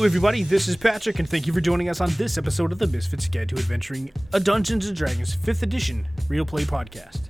Hello, everybody. This is Patrick, and thank you for joining us on this episode of the Misfits Guide to Adventuring, a Dungeons and Dragons 5th Edition Real Play podcast.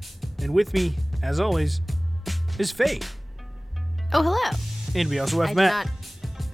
And with me, as always, is Faye. Oh, hello. And we also have I did Matt. not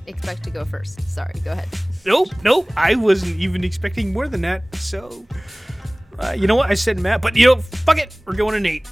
expect to go first. Sorry, go ahead. Nope, nope. I wasn't even expecting more than that. So, uh, you know what? I said Matt, but you know, fuck it. We're going to Nate.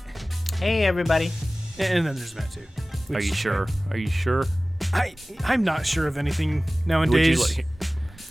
Hey, everybody. And then there's Matt, too. Are you sure? Are you sure? I, I'm not sure of anything Would nowadays. you like?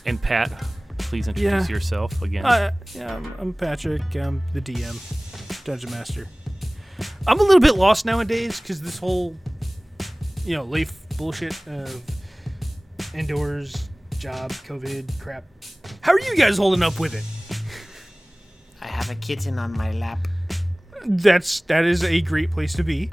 And Pat, please introduce Yeah. yourself again. Uh, yeah, I'm, I'm Patrick. I'm the DM, Dungeon Master. I'm a little bit lost nowadays because this whole, you know, life bullshit of indoors, job, COVID, crap. How are you guys holding up with it? I have a kitten on my lap. That's that is a great place to be.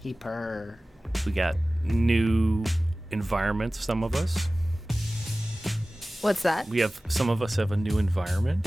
He purr. we got new environments. Some of us. What's that? We have some of us have a new environment.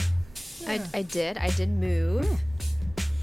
I, I did. I did move.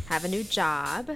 Have a new job.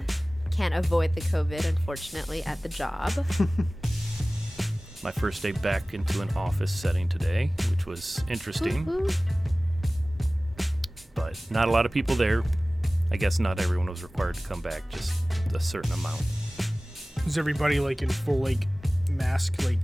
Can't avoid the COVID, unfortunately, at the job. My first day back into an office setting today, which was interesting, Woo-hoo. but not a lot of people there. I guess not everyone was required to come back, just a certain amount. Is everybody like in full like mask, like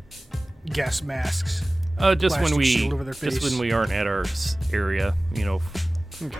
gas masks? Uh, just when we just when we aren't at our area, you know,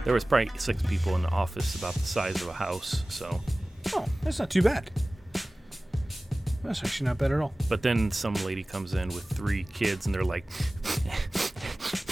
there was probably six people in the office, about the size of a house. So, Oh, that's not too bad. That's actually not bad at all. but then some lady comes in with three kids, and they're like,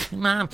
"Mom,"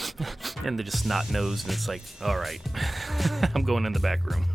and they're just snot nosed, and it's like, all right, I'm going in the back room.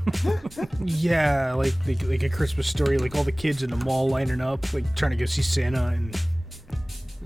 Yeah, like, like like a Christmas story, like all the kids in the mall lining up, like trying to go see Santa, and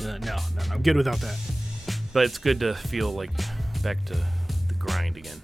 uh, no, no, no, I'm good without that. but it's good to feel like back to the grind again.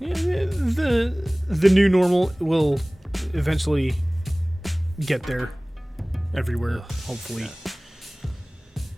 Yeah, the the new normal will eventually get there everywhere. Ugh, hopefully,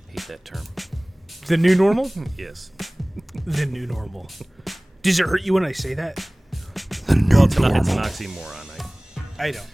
Hate that term. The new normal, Yes. the new normal. Does it hurt you when I say that? Well, it's, not, it's an oxymoron. I, I don't.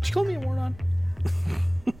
Did you call me a moron?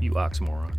you oxymoron.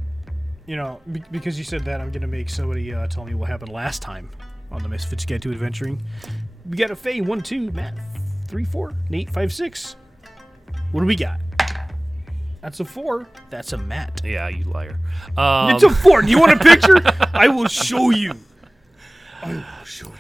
You know, be- because you said that, I'm gonna make somebody uh, tell me what happened last time on the Misfits Guide to Adventuring. We got a Faye one two, Matt three four, Nate five six. What do we got? That's a four. That's a Matt. Yeah, you liar. Um, it's a four. Do you want a picture? I will show you. I will show you.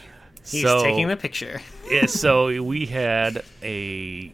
He's So- taking the picture. yeah, so we had a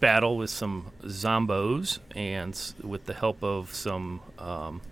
battle with some zombos, and with the help of some um,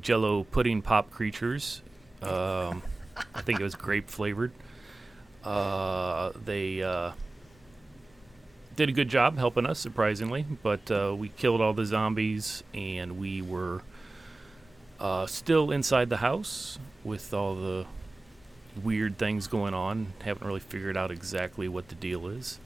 Jello pudding pop creatures, um, I think it was grape flavored. Uh, they uh, did a good job helping us, surprisingly. But uh, we killed all the zombies, and we were uh, still inside the house with all the weird things going on. Haven't really figured out exactly what the deal is,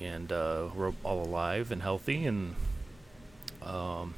and uh, we're all alive and healthy. And um,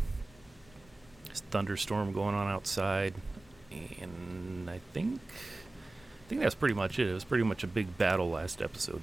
thunderstorm going on outside, and I think I think that's pretty much it. It was pretty much a big battle last episode.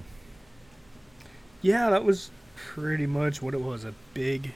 Yeah, that was pretty much what it was. A big,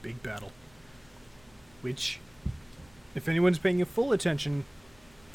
big battle. Which, if anyone's paying full attention,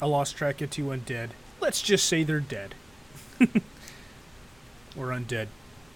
I lost track of two undead. Let's just say they're dead. or undead.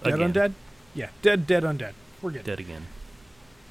Dead Again. undead? Yeah, dead, dead, undead. We're good. Dead again,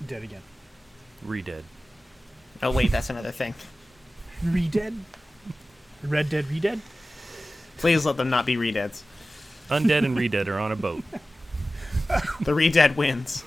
Dead again. re-dead. Oh, wait, that's another thing. Re-dead? Red Dead Re-Dead? Please let them not be redeads. Undead and re-dead are on a boat. The redead wins.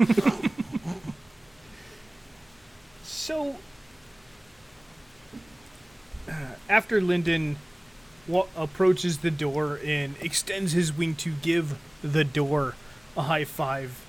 So, uh, after Lyndon wa- approaches the door and extends his wing to give the door a high five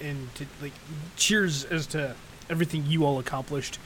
and to like cheers as to everything you all accomplished,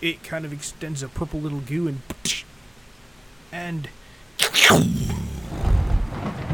it kind of extends a purple little goo and and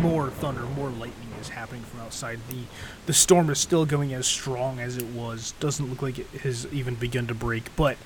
more thunder, more lightning is happening from outside. The the storm is still going as strong as it was. Doesn't look like it has even begun to break, but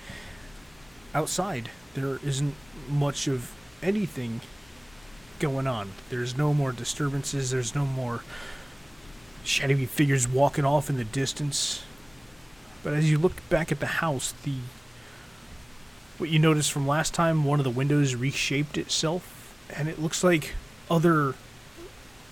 outside there isn't much of anything going on. There's no more disturbances. There's no more shadowy figures walking off in the distance. But as you look back at the house, the what you noticed from last time, one of the windows reshaped itself, and it looks like other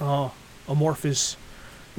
uh, amorphous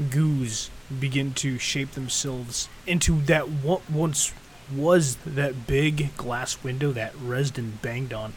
goos begin to shape themselves into that what once was that big glass window that Resden banged on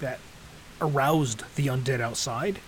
that aroused the undead outside.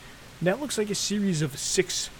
That looks like a series of six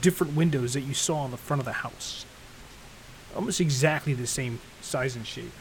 different windows that you saw on the front of the house. Almost exactly the same size and shape,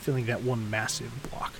filling that one massive block.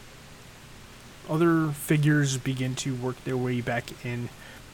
Other figures begin to work their way back in.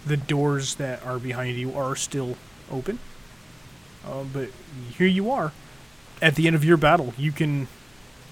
The doors that are behind you are still open. Uh, but here you are. At the end of your battle, you can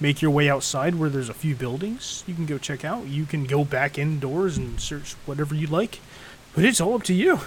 make your way outside where there's a few buildings you can go check out. You can go back indoors and search whatever you like. But it's all up to you.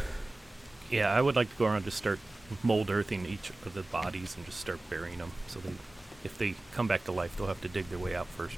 Yeah, I would like to go around just start mold earthing each of the bodies and just start burying them. So they, if they come back to life, they'll have to dig their way out first.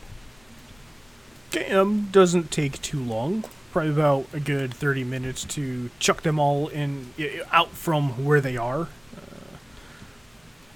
Okay, um, doesn't take too long. Probably about a good 30 minutes to chuck them all in out from where they are.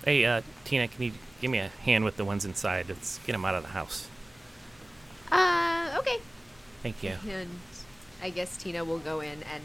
Hey, uh, Tina, can you give me a hand with the ones inside? Let's get them out of the house. Uh, okay. Thank you. And I guess Tina will go in and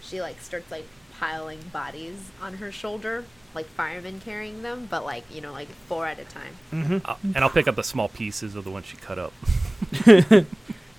she like starts like piling bodies on her shoulder, like firemen carrying them, but like you know like four at a time. Uh, and I'll pick up the small pieces of the ones she cut up.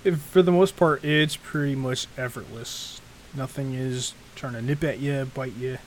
If- For the most part, it's pretty much effortless. Nothing is trying to nip at you, bite you.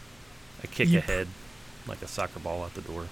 I kick You- a head like a soccer ball out the door.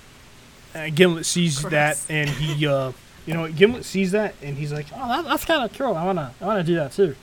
Uh, Gimlet sees Gross. that, and he, uh, you know, Gimlet sees that, and he's like, "Oh, that, that's kind of cool. I wanna, I wanna do that too."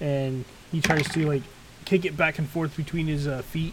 And he tries to like kick it back and forth between his uh, feet,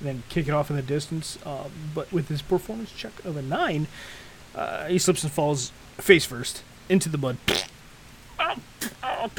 and then kick it off in the distance. Uh, but with his performance check of a nine, uh, he slips and falls face first into the mud. Oh, oh,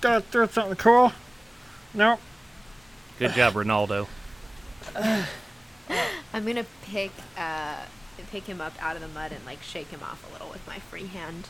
gotta throw something cool. No, Good job, Ronaldo. I'm gonna pick uh pick him up out of the mud and like shake him off a little with my free hand.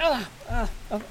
Uh,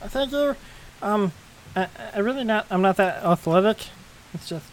thank you. Um, I, I really not. I'm not that athletic. It's just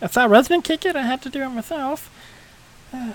if that Resden kick it, I had to do it myself.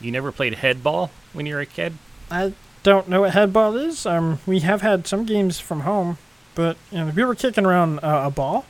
You never played head ball when you were a kid? I don't know what headball is. Um, we have had some games from home, but you know, we were kicking around uh, a ball.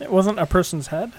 It wasn't a person's head.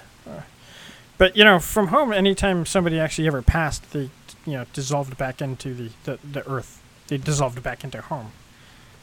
But you know, from home, anytime somebody actually ever passed, they you know dissolved back into the, the, the earth. They dissolved back into home.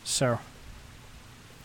So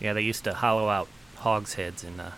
Yeah, they used to hollow out hogs' heads in uh,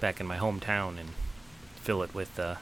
back in my hometown and fill it with uh,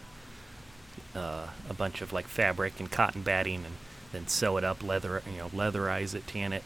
uh, a bunch of like fabric and cotton batting, and then sew it up, leather, you know, leatherize it, tan it,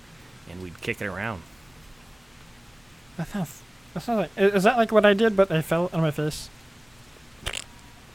and we'd kick it around. that sounds. That sounds like. Is that like what I did, but I fell on my face?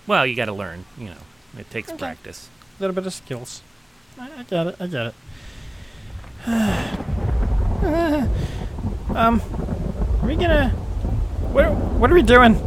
Well, you got to learn, you know. It takes Okay. practice. A little bit of skills. I, I get it. I get it. Um, are we gonna? What? What are we doing?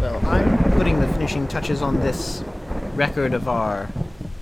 Well, I'm putting the finishing touches on this record of our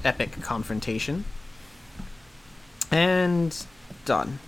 epic confrontation. And done.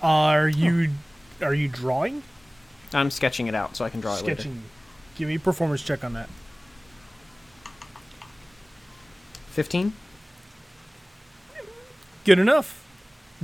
are you, are you drawing? I'm sketching it out so I can draw it later. Sketching. Give me a performance check on that. 15? good enough.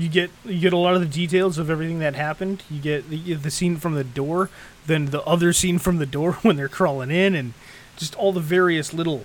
You get you get a lot of the details of everything that happened. You get the, the scene from the door, then the other scene from the door when they're crawling in, and just all the various little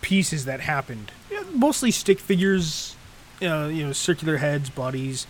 pieces that happened. Yeah, mostly stick figures, uh, you know, circular heads, bodies.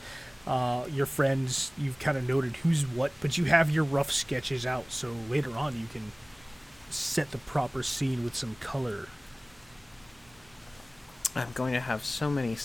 Uh, your friends, you've kind of noted who's what, but you have your rough sketches out, so later on you can set the proper scene with some color. I'm going to have so many,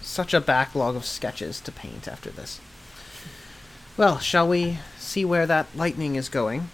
such a backlog of sketches to paint after this. Well, shall we see where that lightning is going?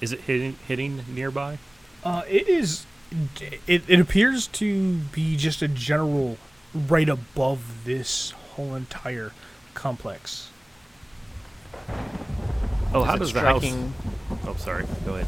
Is it hitting, hitting nearby? Uh, it is. It, it appears to be just a general right above this whole entire complex. Oh, how Is it does the house? Oh, sorry. Go ahead.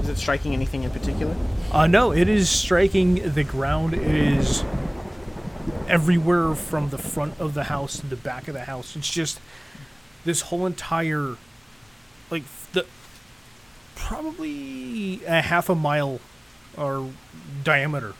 Is it striking anything in particular? Uh, no, it is striking the ground. It is everywhere from the front of the house to the back of the house. It's just this whole entire, like the probably a half a mile or diameter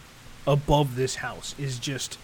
above this house is just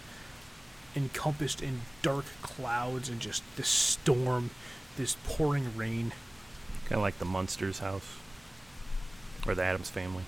encompassed in dark clouds and just this storm, this pouring rain. Kind of like the Munsters house. Or the Addams family.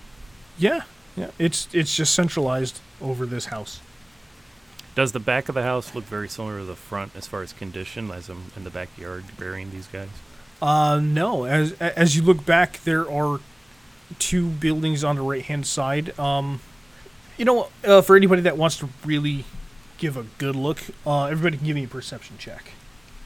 Yeah, yeah. It's it's just centralized over this house. Does the back of the house look very similar to the front as far as condition as I'm in the backyard burying these guys? Uh, no. As as you look back, there are two buildings on the right hand side. Um, you know, uh, for anybody that wants to really give a good look, uh, everybody can give me a perception check.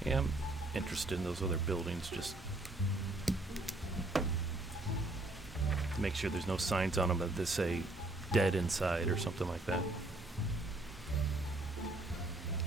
Yeah, I'm interested in those other buildings just make sure there's no signs on them that say dead inside or something like that.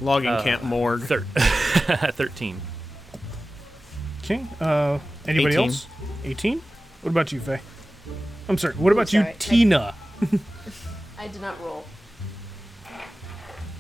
Logging Uh, camp morgue. Thir- 13. Okay. Uh, anybody 18. else? Eighteen. What about you, Faye? I'm sorry. What about sorry, you, I- Tina? I did not roll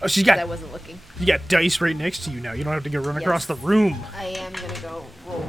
Oh, she's got I wasn't looking. you got dice right next to you now. You don't have to go run across the room. I am gonna go roll.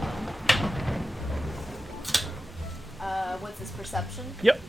Uh, what's this perception? Yep.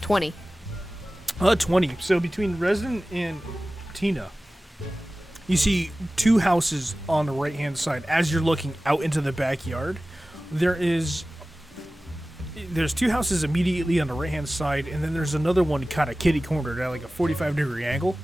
Twenty. Uh, 20. So between Resden and Tina, you see two houses on the right hand side. As you're looking out into the backyard, there is. There's two houses immediately on the right hand side, and then there's another one kind of kitty cornered at like a 45 degree angle.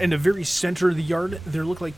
In the very center of the yard, there look like.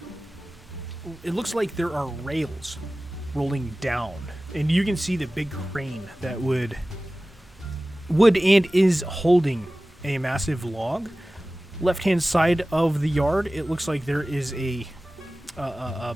It looks like there are rails rolling down, and you can see the big crane that would would and is holding a massive log. Left hand side of the yard, it looks like there is a. Uh, uh, uh,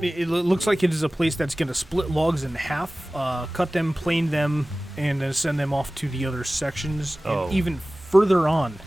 it, it looks like it is a place that's going to split logs in half, uh, cut them, plane them, and then send them off to the other sections. Oh. And even further on,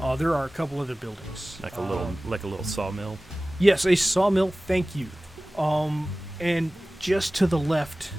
uh, there are a couple other buildings. Like a little like a little sawmill. Yes, a sawmill. Thank you. Um, and just to the left,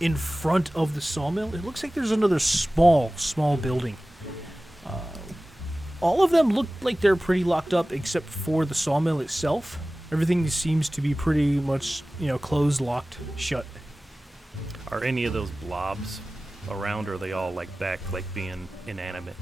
in front of the sawmill, it looks like there's another small, small building. Uh, all of them look like they're pretty locked up, except for the sawmill itself. Everything seems to be pretty much, you know, closed, locked, shut. Are any of those blobs around or are they all like back like being inanimate?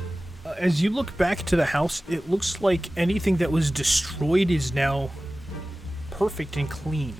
Uh, as you look back to the house, it looks like anything that was destroyed is now perfect and clean,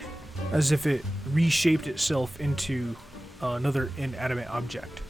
as if it reshaped itself into uh, another inanimate object.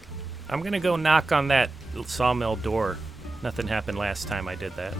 I'm gonna go knock on that sawmill door. Nothing happened last time I did that.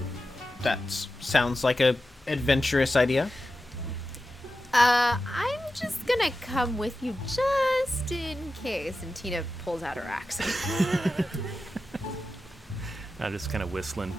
That sounds like a adventurous idea. Uh, I'm just gonna come with you just in case. And Tina pulls out her axe. I'm just kind of whistling.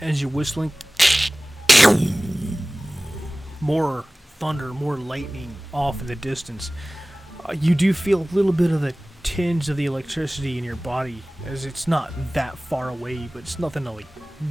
As you're whistling, more thunder, more lightning off in the distance. Uh, you do feel a little bit of the tinge of the electricity in your body, as it's not that far away, but it's nothing to like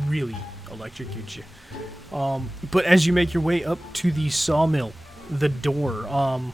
really electrocute you. Um, but as you make your way up to the sawmill, the door, um,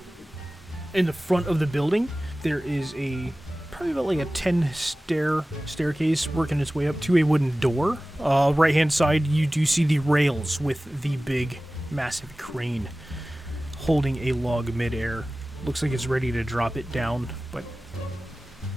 in the front of the building, there is a probably about like a 10 stair staircase working its way up to a wooden door. Uh, right hand side, you do see the rails with the big, massive crane holding a log midair. Looks like it's ready to drop it down, but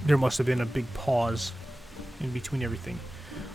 there must have been a big pause in between everything.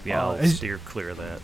Yeah, Uh, I'll as- steer clear of that.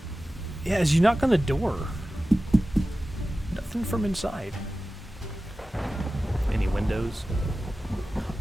Yeah, as you knock on the door, nothing from inside. Any windows?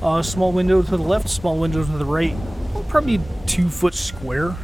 Uh, small window to the left, small window to the right. Probably two foot square.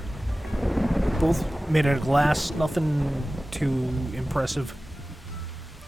Both made out of glass. Nothing too impressive.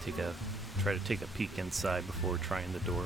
Take a try to take a peek inside before trying the door.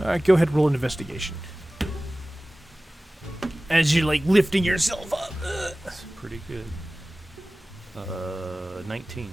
All right, go ahead. Roll an investigation. As you're like lifting yourself up. That's pretty good. Uh, 19.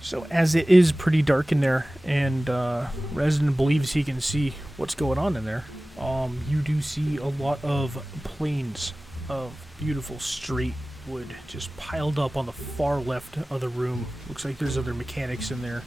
So as it is pretty dark in there, and uh, Resden believes he can see what's going on in there, um, you do see a lot of planes of beautiful straight wood just piled up on the far left of the room. Looks like there's other mechanics in there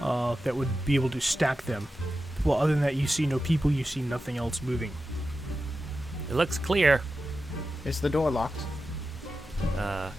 uh, that would be able to stack them. Well, other than that, you see no people. You see nothing else moving. It looks clear. Is the door locked? Uh,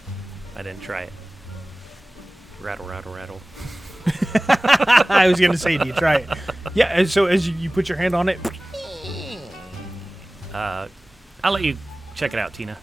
I didn't try it. Rattle, rattle, rattle. I was gonna say, do you try it? Yeah, and so as you, you put your hand on it, Uh, I'll let you check it out, Tina.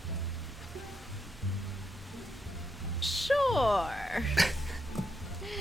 Sure.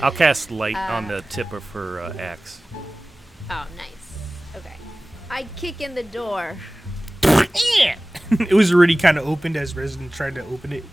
I'll cast light on the tip of her uh, axe. Oh, nice. Okay. I kick in the door. it was already kind of opened as Resden tried to open it.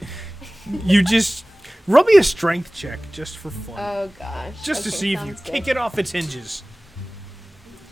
You just roll me a strength check just for fun, Oh gosh. just to see if you sounds kick it off its hinges.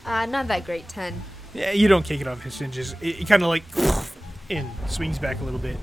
Uh, not that great. Ten. Yeah, you don't kick it off its hinges. It, it kind of like and swings back a little bit.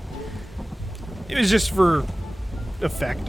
It was just for effect.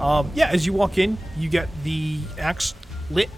Um, yeah, as you walk in, you get the axe lit,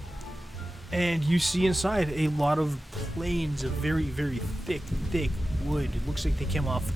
and you see inside a lot of planes of very, very thick, thick wood. It looks like they came off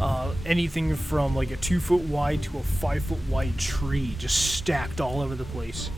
uh, anything from like a two foot wide to a five foot wide tree, just stacked all over the place.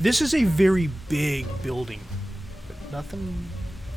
This is a very big building, but nothing,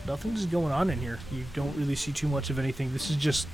nothing's going on in here. You don't really see too much of anything. This is just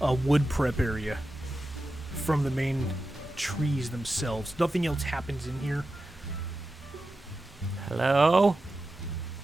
a wood prep area from the main trees themselves. Nothing else happens in here. Hello?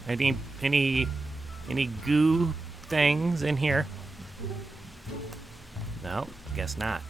Any any any goo things in here? No, guess not.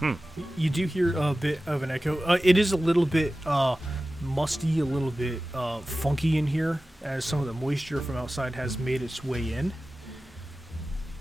Hmm. You do hear a bit of an echo. Uh, it is a little bit uh, musty, a little bit uh, funky in here, as some of the moisture from outside has made its way in.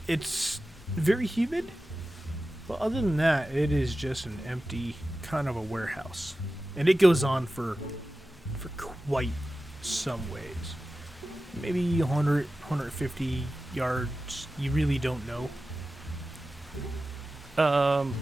It's very humid, but other than that, it is just an empty kind of a warehouse, and it goes on for for quite some ways. Maybe 100, 150 yards. You really don't know. Um,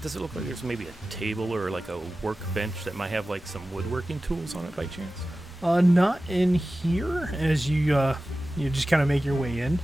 does it look like there's maybe a table or like a workbench that might have like some woodworking tools on it by chance? Uh, not in here. As you uh, you just kind of make your way in.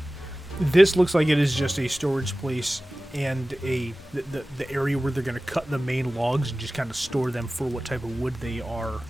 This looks like it is just a storage place and a the, the, the area where they're going to cut the main logs and just kind of store them for what type of wood they are,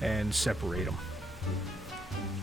and separate them.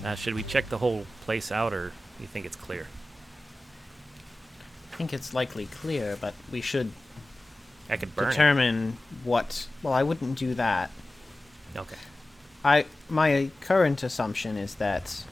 Uh, should we check the whole place out, or you think it's clear? I think it's likely clear, but we should I could burn determine what. Well, I wouldn't do that. Okay. I my current assumption is that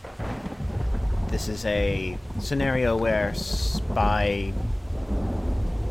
this is a scenario where s- by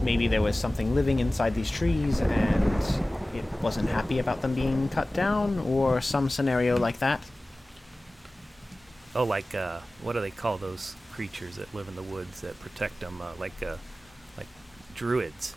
maybe there was something living inside these trees and it wasn't happy about them being cut down, or some scenario like that. Oh, like uh, what do they call those creatures that live in the woods that protect them? Uh, like uh, like druids.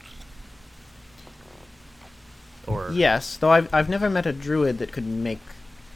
Or Yes, though I've I've never met a druid that could make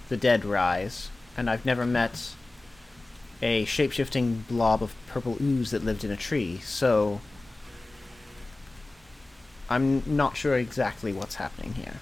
the dead rise, and I've never met a shape-shifting blob of purple ooze that lived in a tree. So I'm not sure exactly what's happening here.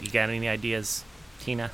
you got any ideas, Tina?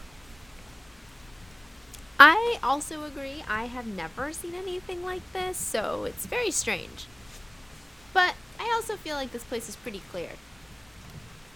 I also agree. I have never seen anything like this, so it's very strange. But I also feel like this place is pretty clear.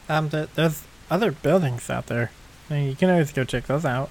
Um, there, there's other buildings out there. I mean, you can always go check those out.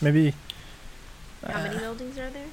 Maybe. How many buildings are there?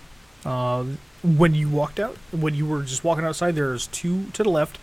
Uh, when you walked out, when you were just walking outside, there's two to the left,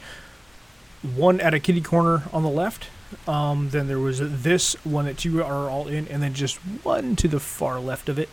one at a kitty corner on the left. Um, then there was this one that you are all in, and then just one to the far left of it.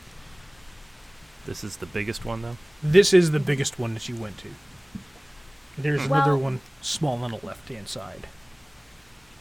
This is the biggest one, though. This is the biggest one that you went to. There's another one small on the left hand side.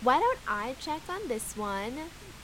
Why don't I check on this one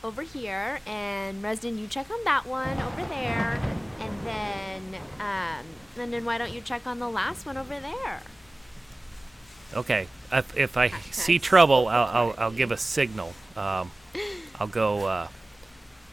over here, and Resden, you check on that one over there, and then, um, and then why don't you check on the last one over there? Okay. If, if I Okay. see trouble, I'll, I'll I'll give a signal. Um, I'll go. Uh,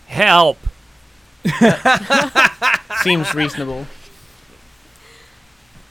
help! Seems reasonable.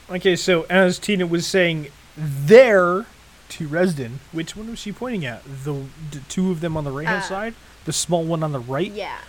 Okay, so as Tina was saying, there to Resden, which one was she pointing at? The, the two of them on the right hand Uh, side, the small one on the right. Yeah.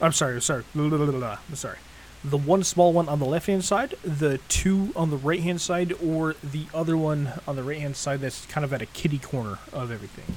I'm sorry, sorry, blah, blah, blah, blah, blah. I'm sorry. The one small one on the left hand side, the two on the right hand side, or the other one on the right hand side that's kind of at a kitty corner of everything.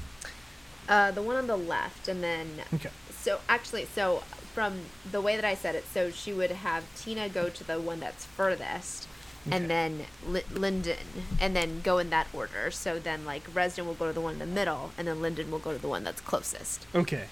Uh, the one on the left, and then Okay. so actually, so from the way that I said it, so she would have Tina go to the one that's furthest, Okay. and then Li- Lyndon, and then go in that order. So then, like Resden will go to the one in the middle, and then Lyndon will go to the one that's closest. Okay.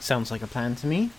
Sounds like a plan to me.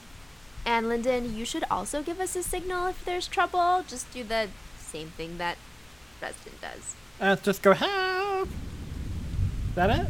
And Lyndon, you should also give us a signal if there's trouble. Just do the same thing that Resden does. Uh, just go help. Is that it?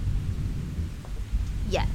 Yes.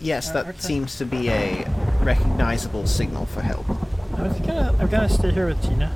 Yes, Uh, that okay. seems to be a recognizable signal for help. I was gonna. I'm gonna stay here with Tina.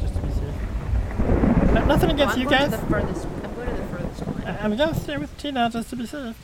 Just to be safe. No- nothing against I'm you going guys. To the furthest, I'm going to the furthest one. I- I'm gonna stay with Tina just to be safe.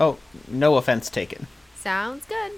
Oh, no offense taken. Sounds good.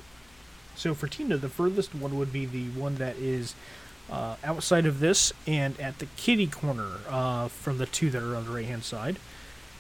So for Tina, the furthest one would be the one that is uh, outside of this and at the kitty corner uh, from the two that are on the right hand side.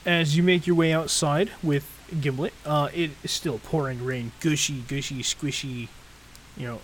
As you make your way outside with Gimlet, uh, it is still pouring rain, gushy, gushy, squishy, you know,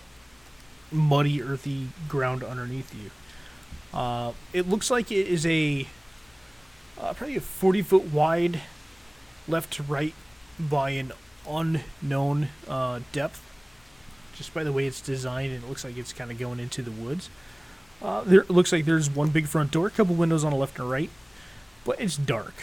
muddy, earthy ground underneath you. Uh, it looks like it is a uh, probably a 40 foot wide left to right by an unknown uh, depth just by the way it's designed and it looks like it's kind of going into the woods uh, there it looks like there's one big front door a couple windows on the left and right but it's dark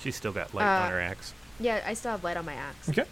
She's still got light Uh, on her axe. Yeah, I still have light on my axe. okay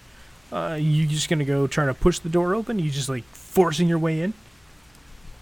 uh, you just gonna go trying to push the door open you just like forcing your way in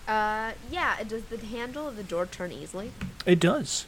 Uh, yeah. Does the handle of the door turn easily? it does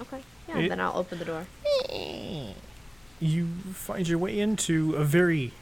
Okay. Yeah. It- then I'll open the door. you find your way into a very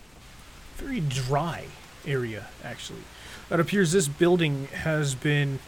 very dry area actually. It appears this building has been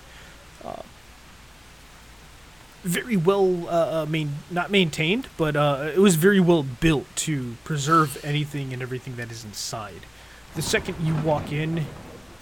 uh, very well uh, uh, main, not maintained but uh, it was very well built to preserve anything and everything that is inside. The second you walk in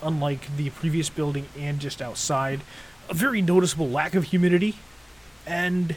unlike the previous building and just outside a very noticeable lack of humidity and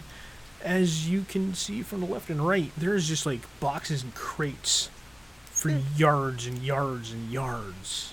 as you can see from the left and right, there's just like boxes and crates for yards and yards and yards.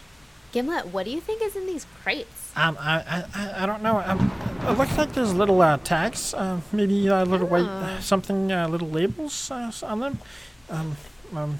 Gimlet, what do you think is in these crates? Um, I, I, I- don't know. Um, it looks like there's little uh, tags, uh, maybe uh, little white Oh. something, uh, little labels uh, on them. Um, um,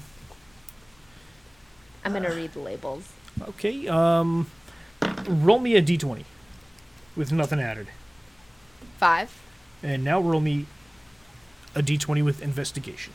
I'm gonna read the labels. Okay, um, roll me a d20 with nothing added, Five. and now roll me a d20 with investigation.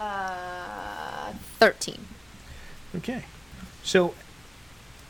Uh, thirteen. Okay. So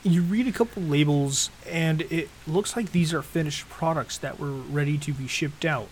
you read a couple labels, and it looks like these are finished products that were ready to be shipped out.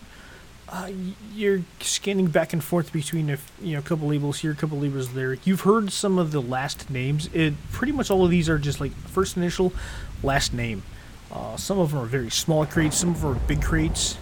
Uh, you're scanning back and forth between a you know a couple labels here, a couple labels there. You've heard some of the last names. It pretty much all of these are just like first initial, last name. Uh, some of them are very small crates, some of them are big crates.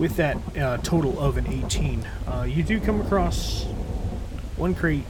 With that uh, total of an 18, uh, you do come across one crate.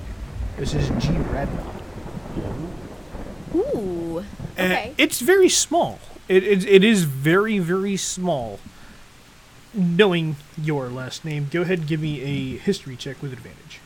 This is G Radna. Ooh. Uh, Okay. it's very small. It, it, it is very, very small. Knowing your last name, go ahead and give me a history check with advantage.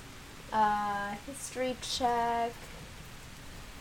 Uh, history check.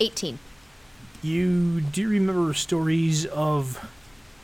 Eighteen. You do remember stories of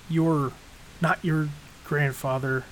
your, not your grandfather,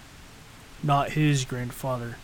not his grandfather,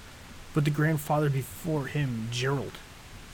but the grandfather before him, Gerald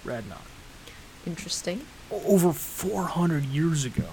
Radnock. Interesting. over 400 years ago.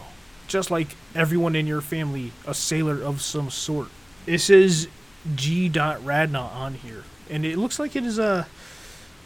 Just like everyone in your family, a sailor of some sort. It says G. Radna on here. And it looks like it is a.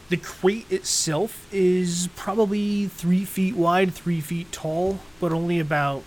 The crate itself is probably three feet wide, three feet tall, but only about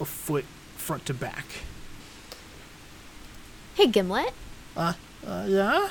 a foot front to back. Hey, Gimlet. uh, yeah?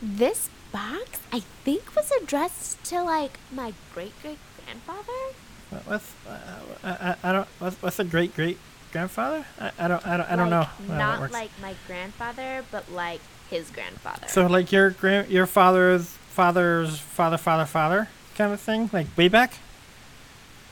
This box, I think, was addressed to like my great great grandfather. What- What's, uh, I, I, I don't, what's, what's a great great grandfather? I, I don't, I don't, I don't know. Like, that Not like my grandfather, but like his grandfather. So like your grand, your father's father's father, father, father kind of thing, like way back.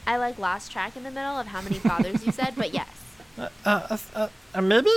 I like lost track in the middle of how many fathers you said, but yes. Uh, uh, uh, uh maybe.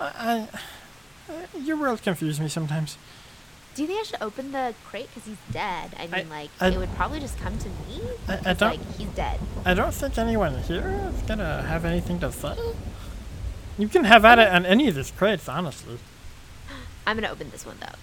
I, I, uh, your world confuses me sometimes. Do you think I should open the crate because he's dead? I mean, like I- it would probably just come to me. I- I 'cause, don't- Like he's dead. I don't think anyone here is gonna have anything to say. You can have at it on any of these crates, honestly. I'm gonna open this one though.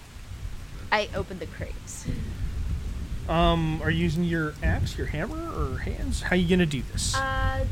I opened the crates. Um, are you using your axe, your hammer, or hands? How are you gonna do this? Uh,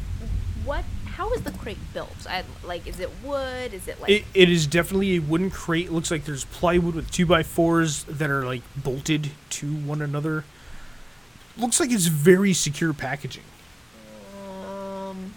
what? How is the crate built? I, like, is it wood? Is it like? It, it is definitely a wooden crate. It looks like there's plywood with two by fours that are like bolted to one another. Looks like it's very secure packaging. Um.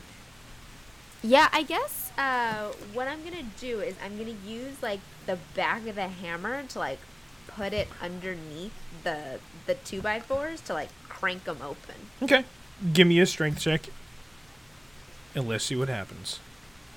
Yeah, I guess uh, what I'm gonna do is I'm gonna use like the back of the hammer to like put it underneath the the two by fours to like crank them open. Okay. Give me a strength check. And let's see what happens.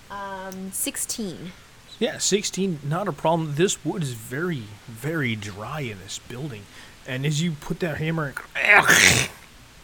Um, sixteen. Yeah, 16, not a problem. This wood is very, very dry in this building. And as you put that hammer in,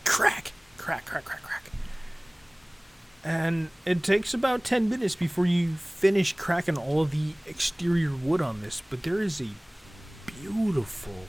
crack, crack, crack, crack, crack. And it takes about 10 minutes before you finish cracking all of the exterior wood on this. But there is a beautiful,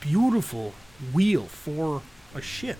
beautiful wheel for a ship.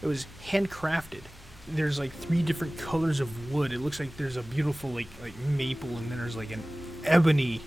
It was handcrafted. There's like three different colors of wood. It looks like there's a beautiful like like maple, and then there's like an ebony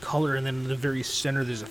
color, and then in the very center there's a,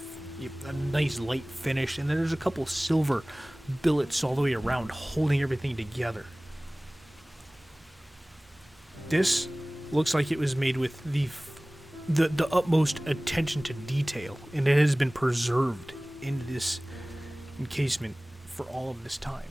a nice light finish, and then there's a couple silver billets all the way around, holding everything together. This looks like it was made with the the the utmost attention to detail, and it has been preserved in this encasement for all of this time.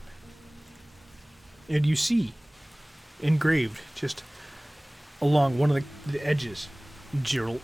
And you see engraved just along one of the, the edges Gerald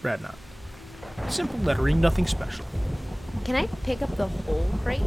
Radnot. Simple lettering, nothing special. Can I pick up the whole crate?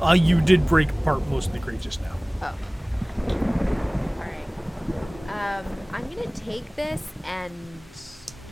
Uh, you did break apart most of the crate just now. Oh. All right. Um, I'm gonna take this and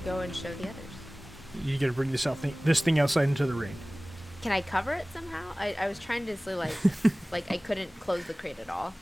go and show the others. You gotta bring this out thing, this thing outside into the rain. Can I cover it somehow? I, I was trying to say like like I couldn't close the crate at all.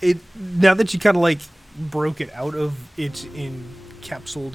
It now that you kind of like broke it out of its encapsulated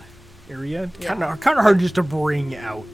area, kind Yeah. of kind of hard just to bring out.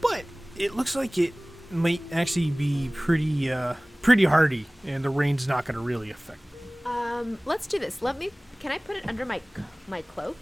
But it looks like it might actually be pretty uh, pretty hardy, and the rain's not gonna really affect. it. Um, let's do this. Let me. Can I put it under my my cloak?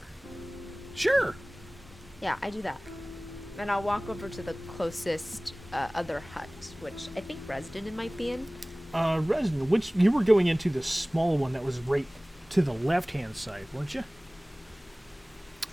Sure. Yeah, I do that. And I'll walk over to the closest uh, other hut, which I think Resden might be in. Uh, Resden, which you were going into the small one that was right to the left hand side, weren't you?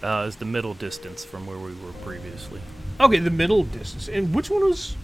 Uh, is the middle distance from where we were previously. Okay, the middle distance. And which one was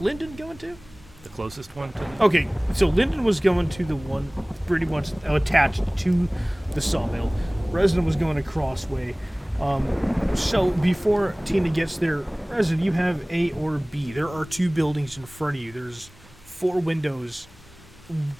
Lyndon going to? The closest one to. Okay, so Lyndon was going to the one pretty much attached to the sawmill. Resden was going across way. Um, so before Tina gets there, Resden, you have A or B. There are two buildings in front of you. There's four windows,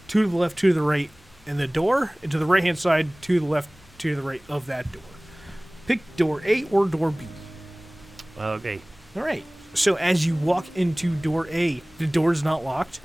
two to the left, two to the right, and the door. And to the right hand side, two to the left, two to the right of that door. Pick door A or door B. Okay. All right. So as you walk into door A, the door is not locked.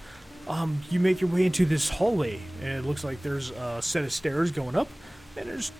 Um, you make your way into this hallway, and it looks like there's a set of stairs going up, and there's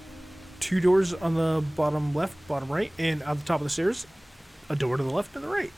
two doors on the bottom left, bottom right, and on the top of the stairs, a door to the left and the right.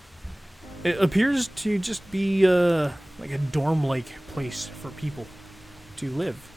It appears to just be uh, like a dorm-like place for people to live.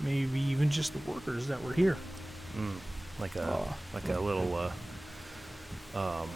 Maybe even just the workers that were here. Mm, like a Oh. like a little uh, um,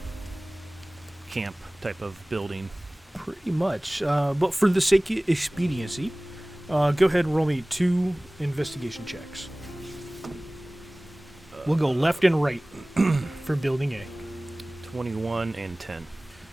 camp type of building. Pretty much. Uh, but for the sake of expediency, uh, go ahead and roll me two investigation checks. We'll go left and right for building A. Twenty-one and ten.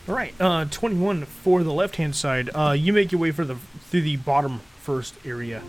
All right, uh, 21 for the left-hand side. Uh, you make your way for the through the bottom first area,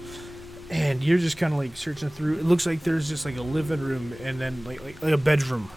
and you're just kind of like searching through. It looks like there's just like a living room and then like like, like a bedroom.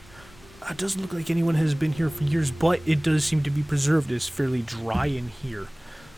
Uh, it doesn't look like anyone has been here for years, but it does seem to be preserved. It's fairly dry in here.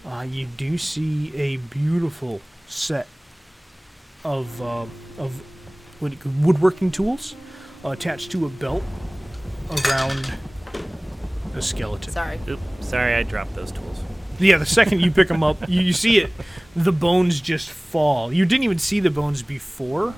Uh, you do see a beautiful set of uh, of what do you- woodworking tools uh, attached to a belt around the skeleton. Sorry. Oop, sorry, I dropped those tools. Yeah, the second you pick them up, you, you see it, the bones just fall. You didn't even see the bones before.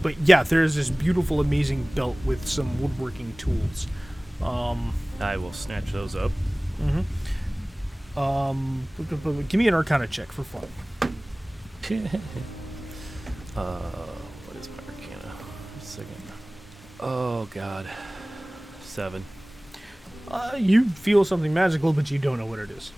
But yeah, there's this beautiful, amazing belt with some woodworking tools. Um, I will snatch those up. um, give me an Arcana check for fun. Uh, Oh God, seven Uh, you feel something magical, but you don't know what it is.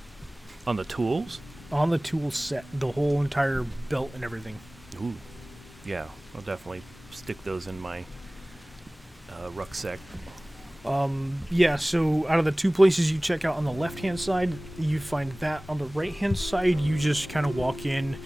on the tools. On the tool set, the whole entire belt and everything. Ooh. Yeah, I'll definitely stick those in my uh, rucksack. Um, yeah, so out of the two places you check out on the left hand side, you find that. On the right hand side, you just kind of walk in.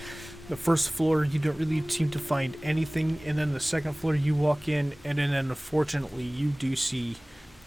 The first floor, you don't really seem to find anything. And then the second floor, you walk in, and then unfortunately, you do see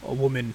a woman,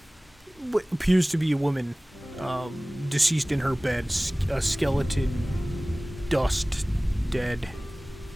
what appears to be a woman, um, deceased in her bed, a skeleton, dust, dead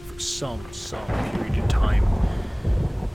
for some, some period of time.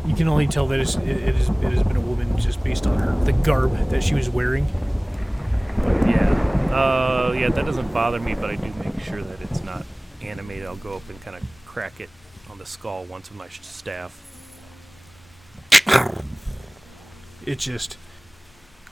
You can only tell that it, it, has been a woman just based on her the garb that she was wearing. Yeah. Uh, yeah, that doesn't bother me, but I do make sure that it's not animated. I'll go up and kind of crack it on the skull once with my staff. It just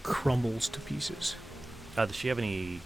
crumbles to pieces. Uh, does she have any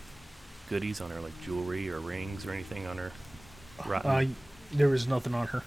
goodies on her, like jewelry or rings or anything on her? Rotten. Uh, there was nothing on her.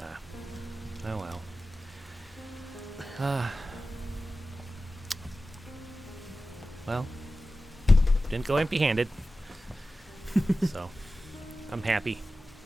Ah. Oh well. Ah. well, didn't go empty-handed, so I'm happy.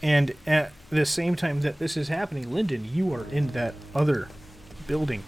And at the same time that this is happening, Lyndon, you are in that other building.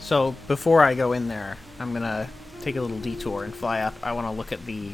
So before I go in there, I'm gonna take a little detour and fly up. I want to look at the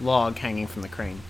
log hanging from the crane.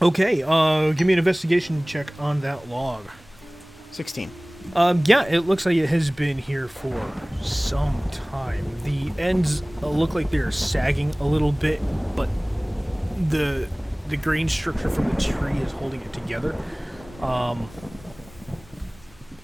Okay, uh, give me an investigation check on that log. Sixteen. Um, yeah, it looks like it has been here for some time. The ends uh, look like they're sagging a little bit, but the the grain structure from the tree is holding it together. Um,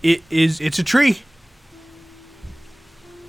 it is it's a tree,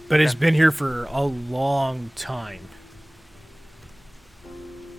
but it's been here for a long time.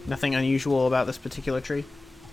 Nothing unusual about this particular tree.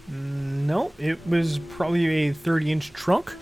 No, it was probably a 30 inch trunk.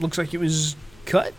Looks like it was cut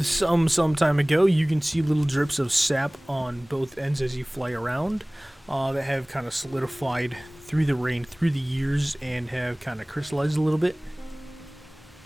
some some time ago. You can see little drips of sap on both ends as you fly around uh, that have kind of solidified through the rain, through the years, and have kind of crystallized a little bit.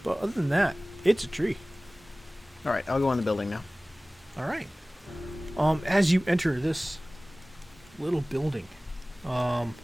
But other than that, it's a tree. All right, I'll go on the building now. All right. Um, as you enter this little building, um,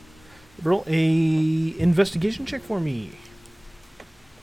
roll a investigation check for me.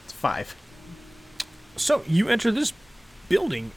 It's five. So you enter this building.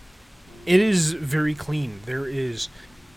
It is very clean. There is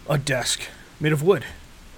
a desk made of wood,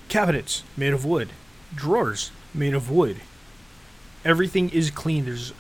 cabinets made of wood, drawers made of wood. Everything is clean. There's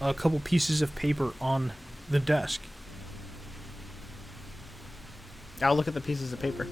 a couple pieces of paper on the desk. I'll look at the pieces of paper.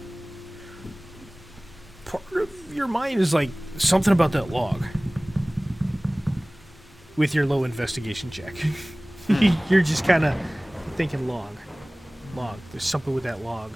part of your mind is like something about that log with your low investigation check. Hmm. You're just kind of thinking log, log. There's something with that log.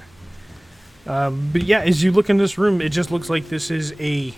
Um, but yeah, as you look in this room, it just looks like this is a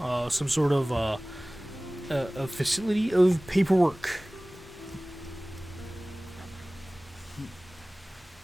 uh, some sort of uh, a, a facility of paperwork.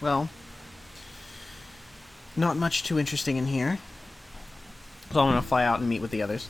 Well, not much too interesting in here. So I'm gonna fly out and meet with the others.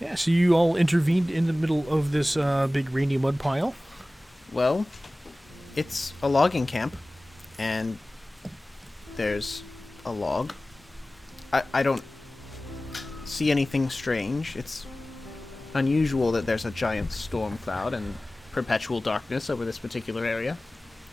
Yeah, so you all intervened in the middle of this uh, big rainy mud pile. Well, it's a logging camp, and there's a log. I, I don't see anything strange. It's unusual that there's a giant storm cloud and perpetual darkness over this particular area.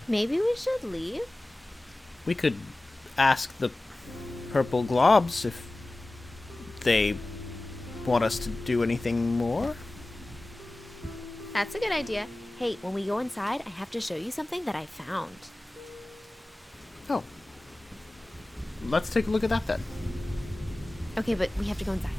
Maybe we should leave? We could ask the purple globs if they want us to do anything more. That's a good idea. Hey, when we go inside, I have to show you something that I found. Oh. Let's take a look at that then. Okay, but we have to go inside.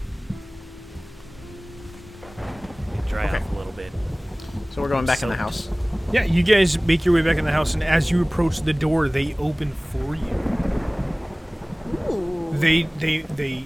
Dry Okay. off a little bit. So we're going back in the house. Yeah, you guys make your way back in the house, and as you approach the door, they open for you. Ooh. They they they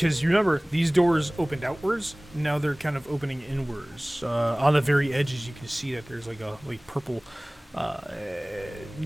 because you remember these doors opened outwards. Now they're kind of opening inwards. Uh, on the very edges, you can see that there's like a like purple uh,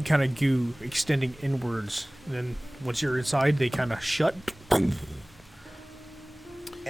kind of goo extending inwards. And then once you're inside, they kind of shut.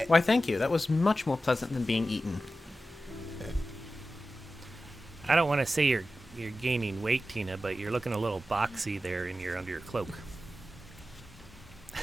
Why, thank you. That was much more pleasant than being eaten. I don't want to say you're you're gaining weight, Tina, but you're looking a little boxy there in your under your cloak.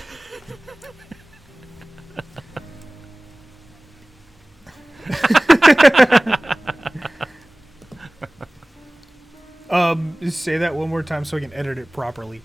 Um, say that one more time so I can edit it properly.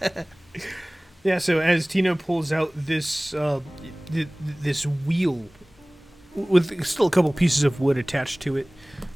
yeah. So as Tina pulls out this uh, th- th- this wheel with still a couple pieces of wood attached to it,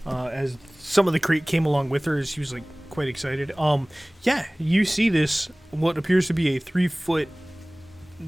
uh, as some of the crate came along with her, as she was like quite excited. Um, yeah, you see this what appears to be a three foot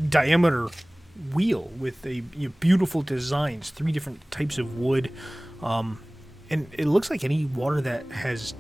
diameter wheel with a you know, beautiful designs, three different types of wood, um, and it looks like any water that has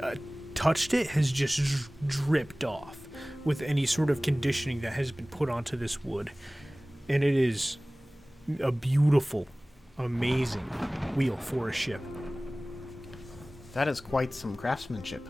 uh, touched it has just dripped off with any sort of conditioning that has been put onto this wood, and it is a beautiful, amazing wheel for a ship. That is quite some craftsmanship.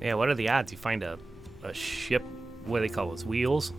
Yeah, what are the odds you find a, a ship, what do they call those, wheels?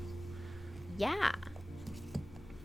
Yeah.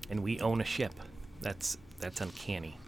And we own a ship. That's that's uncanny.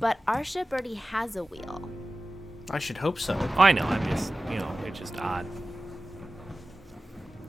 But our ship already has a wheel. I should hope so. Oh, I know, I'm just, you know, it's just odd.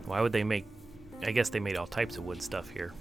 Why would they make, I guess they made all types of wood stuff here.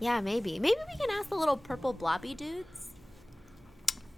Yeah, maybe. Maybe we can ask the little purple blobby dudes.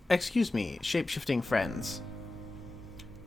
Excuse me, shapeshifting friends.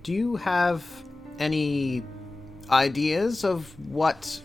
Do you have any ideas of what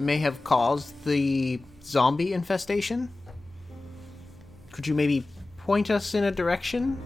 may have caused the zombie infestation? Could you maybe point us in a direction?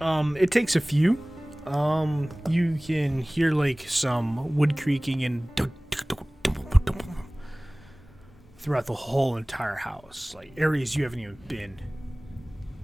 Um, it takes a few. Um, you can hear like some wood creaking and throughout the whole entire house, like areas you haven't even been.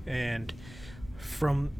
And from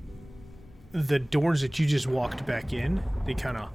the doors that you just walked back in, they kind of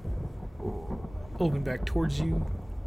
open back towards you,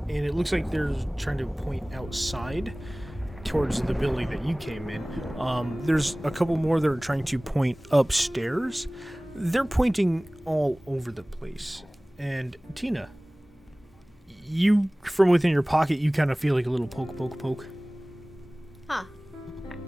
and it looks like they're trying to point outside towards the building that you came in. Um, there's a couple more that are trying to point upstairs. They're pointing all over the place. And Tina, you from within your pocket, you kind of feel like a little poke, poke, poke. Huh.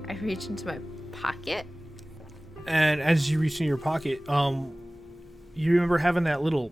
I reach into my pocket. And as you reach in your pocket, um, you remember having that little,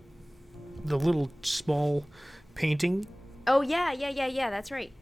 the little small painting. Oh, yeah, yeah, yeah, yeah, that's right.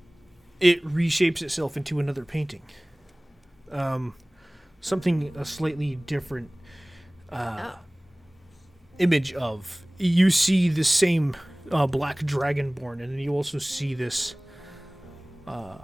It reshapes itself into another painting. Um, something a slightly different uh, Oh. image of. You see the same uh, black dragonborn, and then you also see this, uh,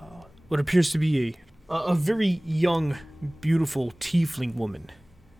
what appears to be a, a a very young, beautiful tiefling woman,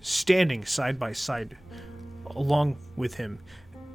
standing side by side, along with him,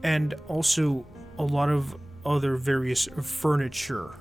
and also a lot of other various furniture,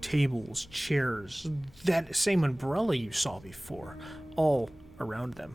tables, chairs, that same umbrella you saw before, all around them.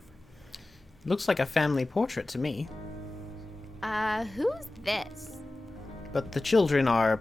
Looks like a family portrait to me, Uh, who's this? but the children are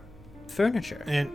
furniture. And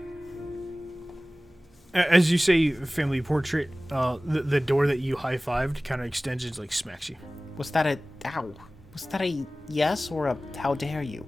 as you say, family portrait, uh, the, the door that you high fived kind of extends and like smacks you. Was that a ow? Was that a yes or a how dare you?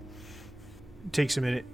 Takes a minute,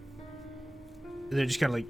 and then just kind of like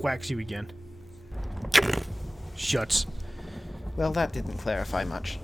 whacks you again. Shuts. Well, that didn't clarify much.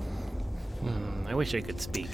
Hmm, I wish I could speak.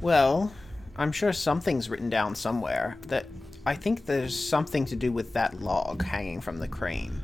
Well, I'm sure something's written down somewhere. That I think there's something to do with that log hanging from the crane.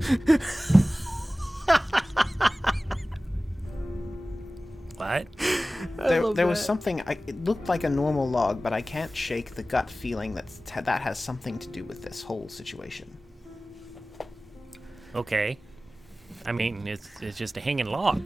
What? There, there was something. I, it looked like a normal log, but I can't shake the gut feeling that that has something to do with this whole situation. Okay. I mean, it's it's just a hanging log.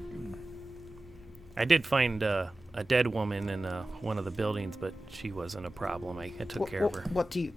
I did find uh, a dead woman in uh, one of the buildings, but she wasn't a problem. I, I took What, care of her. what do you?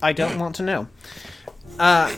I don't want to know. Uh,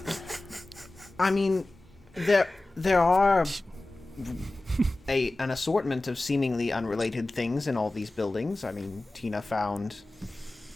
I mean, there there are a an assortment of seemingly unrelated things in all these buildings. I mean, Tina found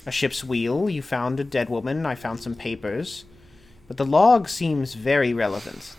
a ship's wheel. You found a dead woman. I found some papers, but the log seems very relevant.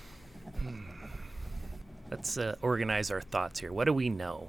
Let's uh, organize our thoughts here. What do we know?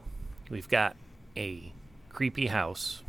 We've got a creepy house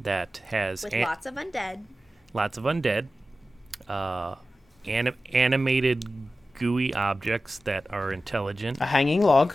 that has With an- lots of undead. lots of undead, uh, anim- animated gooey objects that are intelligent. A hanging log.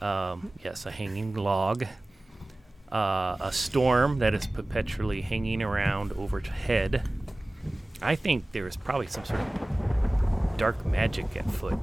Um, yes, a hanging log. Uh, a storm that is perpetually hanging around overhead. I think there is probably some sort of dark magic at foot.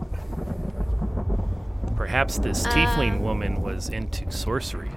Perhaps this tiefling Um. woman was into sorcery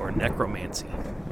or necromancy.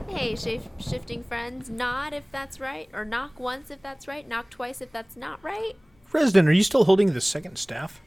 Hey, shape shifting friends, nod if that's right, or knock once if that's right, knock twice if that's not right. Resden, are you still holding the second staff?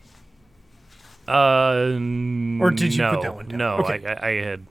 Uh, Or did you put no, that one down? No, Okay. I, I, I had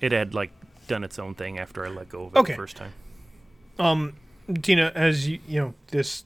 it had like done its own thing after I let go of it Okay. the first time. Um, Tina, as you you know this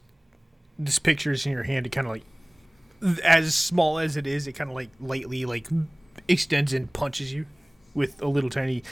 this picture is in your hand, it kind of like as small as it is, it kind of like lightly like extends and punches you with a little tiny,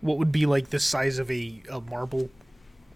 what would be like the size of a, a marble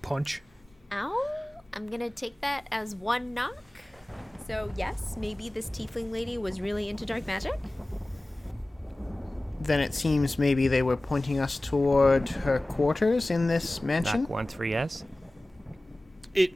punch. Ow! I'm gonna take that as one knock. So yes, maybe this tiefling lady was really into dark magic. Then it seems maybe they were pointing us toward her quarters in this mansion. Knock once for yes. It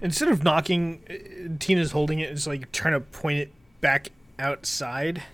instead of knocking, uh, Tina's holding it. It's like trying to point it back outside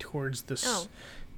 towards the. Oh.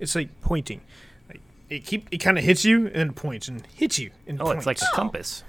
It's like pointing. Like it keep it kind of hits you and points and hits you and Oh, it's like points. a compass.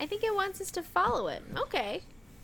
I think it wants us to follow it. Okay.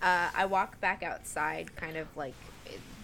Uh, I walk back outside, kind of like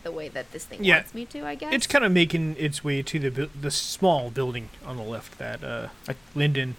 the way that this thing Yeah. wants me to. I guess. It's kind of making its way to the bu- the small building on the left that uh, Lyndon,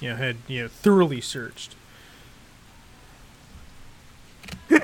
you know, had you know thoroughly searched.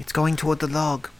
It's going toward the log.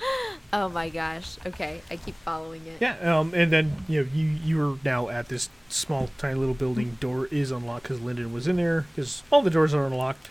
Oh my gosh. Okay, I keep following it. Yeah, um, and then you know you you are now at this small, tiny little building. Door is unlocked because Lyndon was in there. Because all the doors are unlocked.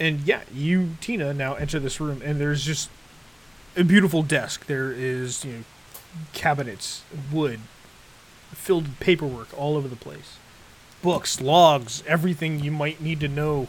And yeah, you Tina now enter this room, and there's just a beautiful desk. There is you know cabinets, wood, filled with paperwork all over the place, books, logs, everything you might need to know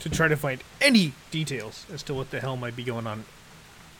to try to find any details as to what the hell might be going on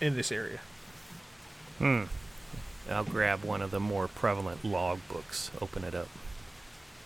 in this area. Hmm. I'll grab one of the more prevalent log books. Open it up.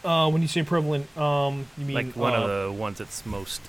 Uh, when you say prevalent, um, you mean like one uh, of the ones that's most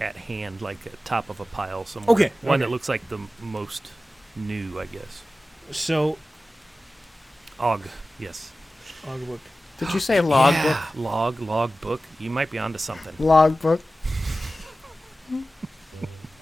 at hand, like at top of a pile somewhere. Okay, One okay. that looks like the most new, I guess. So, Og. Yes. audiobook. Did you say log Yeah, book? Log, log book. You might be onto something. Log book.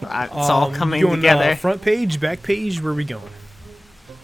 It's all Um, coming going, together. Uh, front page, back page. Where are we going?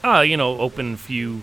Uh, you know, open few.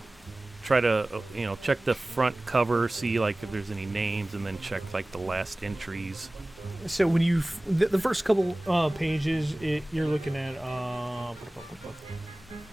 Try to, uh, you know, check the front cover, see like if there's any names, and then check like the last entries. So when you the, the first couple uh, pages, it, you're looking at uh,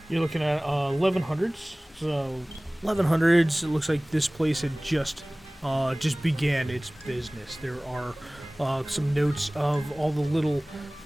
you're looking at uh, 1100s. So 1100s. It looks like this place had just uh, just began its business. There are uh, some notes of all the little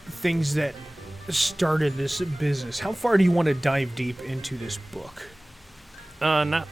things that started this business. How far do you want to dive deep into this book? Uh, not.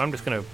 I'm just gonna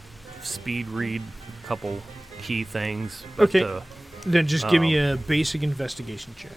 speed read a couple key things. But, Okay. Uh, Then just give me Um, a basic investigation check.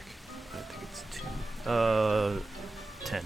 I think it's two. Uh, ten.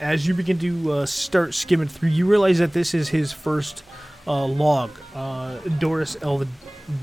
as you begin to uh, start skimming through, you realize that this is his first uh, log. Uh, Doris El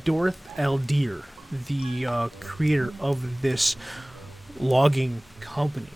Dorth Aldir, the uh, creator of this logging company.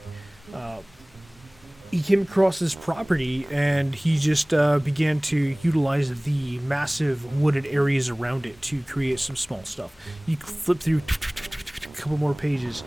He came across this property and he just uh, began to utilize the massive wooded areas around it to create some small stuff. You flip through a couple more pages,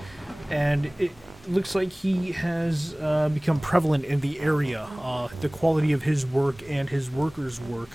and it looks like he has uh, become prevalent in the area. Uh, the quality of his work and his workers' work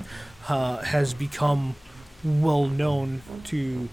uh, has become well known to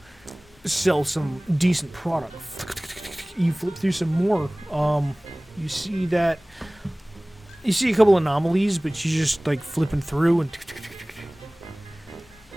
sell some decent product. You flip through some more. Um, you see that you see a couple anomalies, but she's just like flipping through and.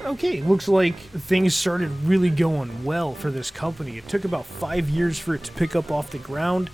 Okay, looks like things started really going well for this company. It took about five years for it to pick up off the ground,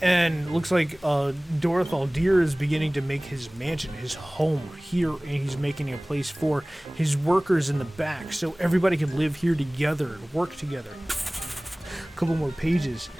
and looks like uh, Dorothal is beginning to make his mansion, his home here, and he's making a place for his workers in the back, so everybody can live here together and work together. A couple more pages,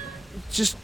just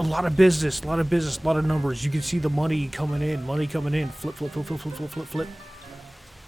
a lot of business, a lot of business, a lot of numbers. You can see the money coming in, money coming in, flip, flip, flip, flip, flip, flip, flip, flip.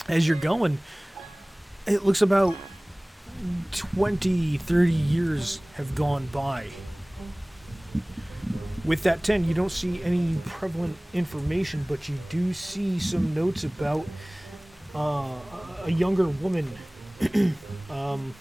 As you're going, it looks about 20, 30 years have gone by. With that 10, you don't see any prevalent information, but you do see some notes about uh, a younger woman. um,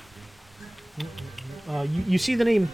uh, you, you see the name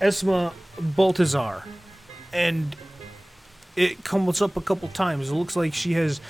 Esma Baltazar, and it comes up a couple times. It looks like she has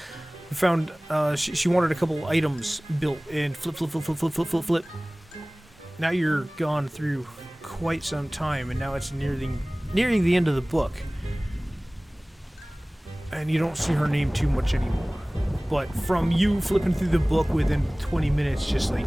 found uh, she, she wanted a couple items built and flip, flip, flip, flip, flip, flip, flip, flip. Now you're gone through quite some time, and now it's nearing nearing the end of the book, and you don't see her name too much anymore. But from you flipping through the book within 20 minutes, just like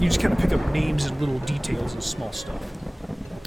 you just kind of pick up names and little details and small stuff.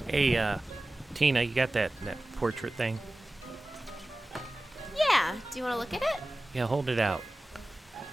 Hey, uh, Tina, you got that, that portrait thing? Yeah. Do you want to look at it? Yeah, hold it out.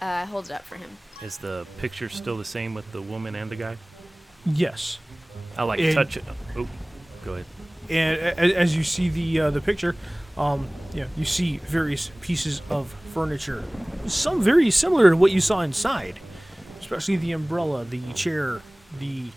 Uh, I hold it up for him. Is the picture still the same with the woman and the guy? Yes. I like And- touch it. Oh, go ahead. and a- a- as you see the uh, the picture, um, yeah, you see various pieces of furniture, some very similar to what you saw inside, especially the umbrella, the chair, the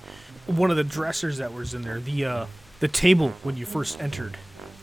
one of the dressers that was in there, the uh, the table when you first entered.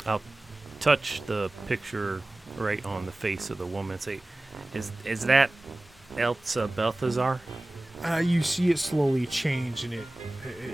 I'll touch the picture right on the face of the woman and say, "Is is that Elsa Baltazar?" Uh, you see it slowly change, and it,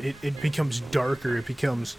it it becomes darker. It becomes,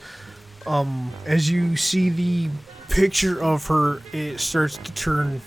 um, as you see the picture of her, it starts to turn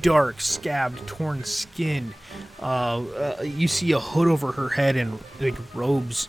dark, scabbed, torn skin. Uh, uh, you see a hood over her head and like robes,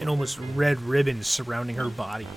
and almost red ribbons surrounding her body.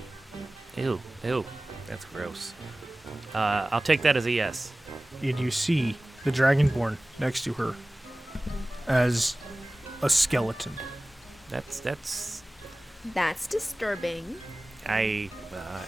Ew, ew, that's gross. Uh, I'll take that as a yes. And you see the dragonborn next to her as a skeleton. That's that's That's disturbing. I uh,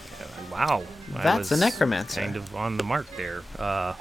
wow. I That's a necromancer. Kind of on the mark there. Uh,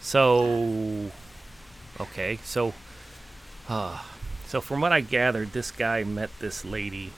so okay, so uh, so from what I gathered, this guy met this lady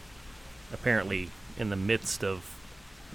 apparently in the midst of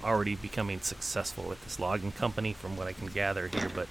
already becoming successful with this logging company from what I can gather here, but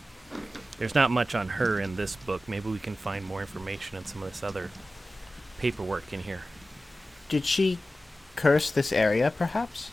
there's not much on her in this book. Maybe we can find more information in some of this other paperwork in here. Did she curse this area, perhaps?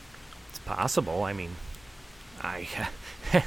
It's possible. I mean, I,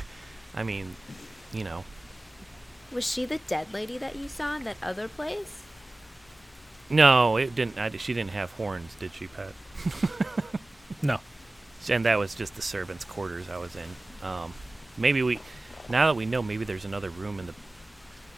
I mean, you know, Was she the dead lady that you saw in that other place? no, it didn't. I, she didn't have horns, did she, Pat? No. And that was just the servants' quarters I was in. Um, maybe we, now that we know, maybe there's another room in the,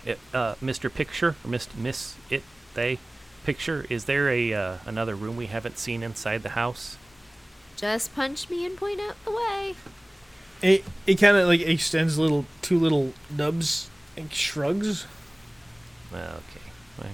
it, uh, Mr. Picture or Miss Miss It They Picture. Is there a uh, another room we haven't seen inside the house? Just punch me and point out the way. It it kind of like extends little two little nubs and shrugs. Okay. Right.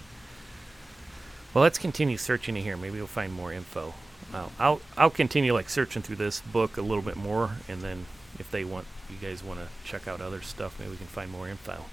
Well, let's continue searching in here. Maybe we'll find more info. I'll, I'll I'll continue like searching through this book a little bit more, and then if they want, you guys want to check out other stuff, maybe we can find more info.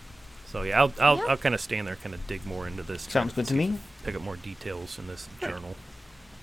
So yeah, I'll I'll, Yeah. I'll kind of stand there, kind of dig more into this. Sounds good to me. Pick up more details in this journal.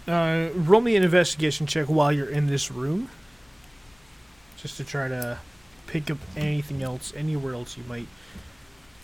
Uh, roll me an investigation check while you're in this room, just to try to pick up anything else, anywhere else you might.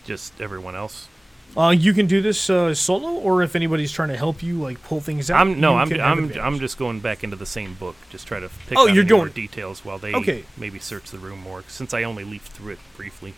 Just everyone else. Uh, you can do this uh, solo, or if anybody's trying to help you, like pull things out. I'm no, I'm I'm. I'm just going back into the same book, just try to pick Oh, out you're any more going- details while they Okay. maybe search the room more, since I only leafed through it briefly.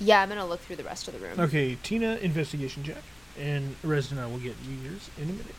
Yeah, I'm gonna look through the rest of the room. Okay, Tina, investigation check, and Resden, I will get you yours in a minute.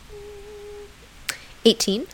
18.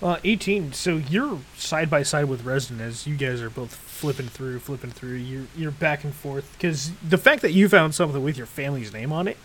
Uh, 18. So you're side by side with Resden as you guys are both flipping through, flipping through. You're you're back and forth because the fact that you found something with your family's name on it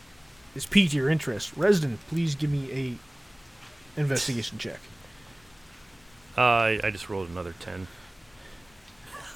is piqued your interest. Resden, please give me a investigation check. Uh, I, I just rolled another ten.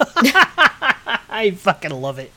I fucking love it.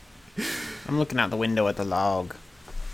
I'm looking out the window at the log.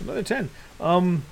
Another 10. Um,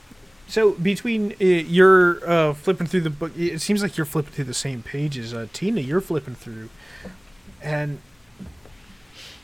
so between uh, you're uh, flipping through the book, it seems like you're flipping through the same pages. Uh, Tina, you're flipping through, and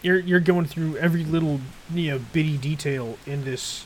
you're you're going through every little you know bitty detail in this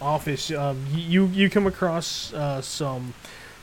office. Um, you you come across uh, some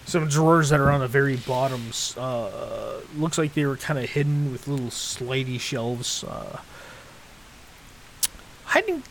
some drawers that are on the very bottoms. Uh, looks like they were kind of hidden with little slidey shelves. Uh, hiding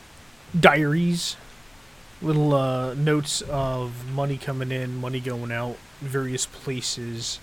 diaries little uh, notes of money coming in, money going out, various places.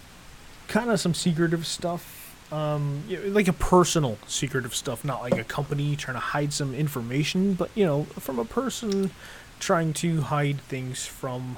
Kind of some secretive stuff Um, you know, like a personal secretive stuff, not like a company trying to hide some information, but you know, from a person trying to hide things from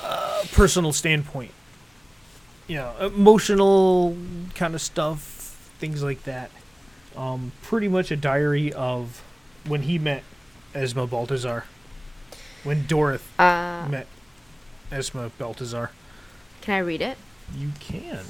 a personal standpoint. You know, emotional kind of stuff, things like that. Um, pretty much a diary of when he met Esma Baltazar. When Dorith Uh, met Esma Baltazar. can I read it? You can.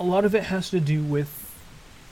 A lot of it has to do with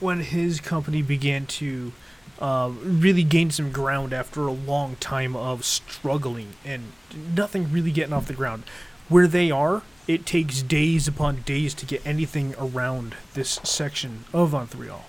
when his company began to uh, really gain some ground after a long time of struggling and nothing really getting off the ground. Where they are, it takes days upon days to get anything around this section of Anthrial.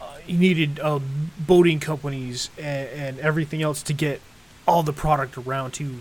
Uh, you needed uh, boating companies and, and everything else to get all the product around to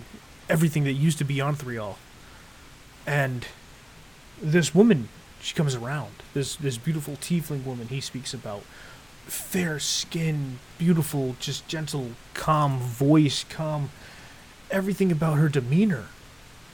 everything that used to be Anthrial. And this woman she comes around. This this beautiful tiefling woman he speaks about. Fair skin beautiful just gentle calm voice calm everything about her demeanor.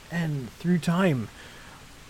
And through time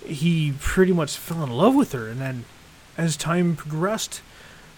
he pretty much fell in love with her. And then as time progressed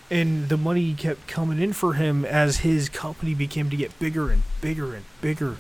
and the money kept coming in for him as his company began to get bigger and bigger and bigger.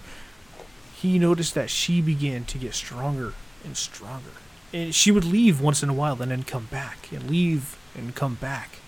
He noticed that she began to get stronger and stronger. And she would leave once in a while and then come back and leave and come back.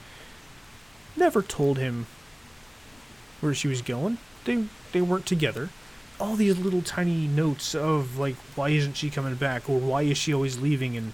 Never told him where she was going. They they weren't together. All these little tiny notes of like why isn't she coming back or why is she always leaving and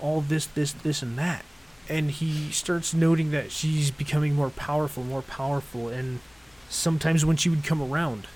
all this this this and that and he starts noting that she's becoming more powerful more powerful and sometimes when she would come around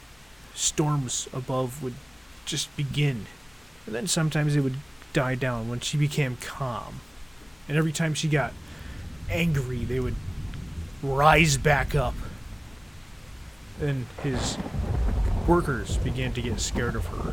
storms above would just begin and then sometimes it would die down when she became calm. And every time she got angry, they would rise back up. And his workers began to get scared of her.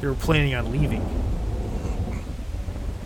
They were planning on leaving.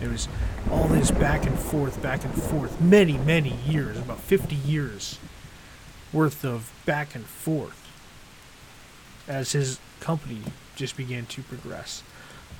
It was all this back and forth, back and forth, many, many years, about 50 years worth of back and forth as his company just began to progress.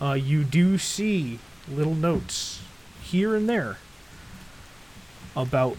Uh, you do see little notes here and there about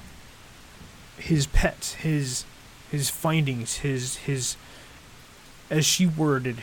his pets, his his findings, his his as she worded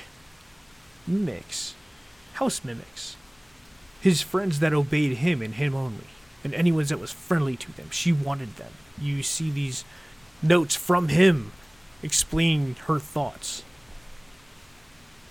mimics, house mimics, his friends that obeyed him and him only, and anyone that was friendly to them. She wanted them. You see these notes from him explaining her thoughts.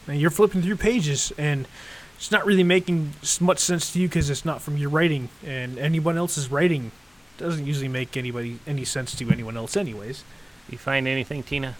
And you're flipping through pages and it's not really making much sense to you because it's not from your writing, and anyone else's writing doesn't usually make anybody any sense to anyone else, anyways. You find anything, Tina?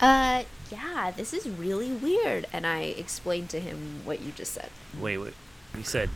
Uh, yeah, this is really weird. And I explained to him what you just said. Wait, wait. You said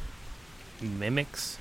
mimics?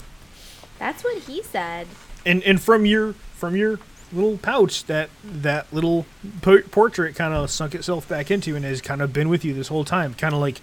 That's what he said. And and from your from your little pouch, that that little po- portrait kind of sunk itself back into and has kind of been with you this whole time. Kind of like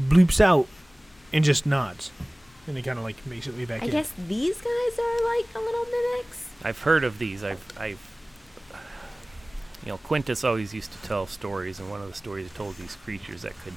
bloops out and just nods, and it kind of like makes its way back in. I in. guess these guys are like a little mimics. I've heard of these. I've, I've, you know, Quintus always used to tell stories, and one of the stories he told these creatures that could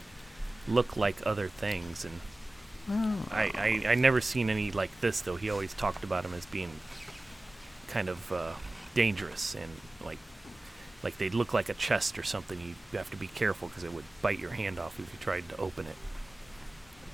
look like other things, and I, I, I never seen any like this though. He always talked about them as being kind of uh, dangerous and like, like they'd look like a chest or something. You have to be careful because it would bite your hand off if you tried to open it.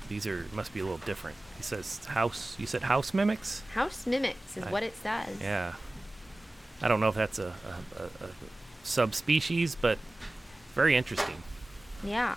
These are must be a little different. He says house. You said house mimics. House mimics is I- what it says. Yeah. I don't know if that's a, a, a, a subspecies, but very interesting. Yeah.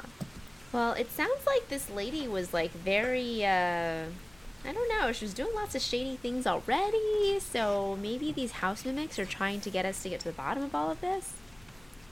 Well, it sounds like this lady was like very uh I don't know, she was doing lots of shady things already, so maybe these house mimics are trying to get us to get to the bottom of all of this.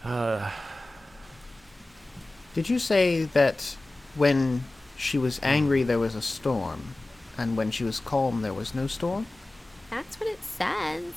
Uh, Did you say that when she was angry there was a storm, and when she was calm there was no storm? That's what it says.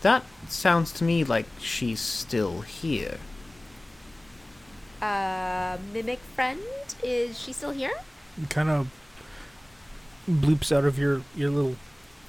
That sounds to me like she's still here. Uh mimic friend, is she still here? kind of bloops out of your your little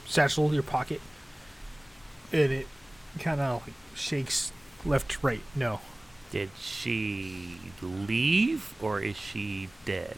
satchel, your pocket, and it kind of like shakes left to right. No, did she leave or is she dead?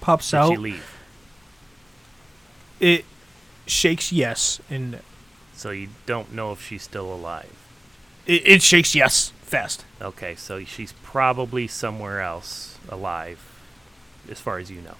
pops Did out. she leave? It shakes yes, and So you don't know if she's still alive. it, it shakes yes fast. Okay, so she's probably somewhere else alive, as far as you know.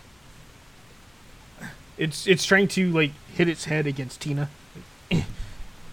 It's it's trying to like hit its head against Tina.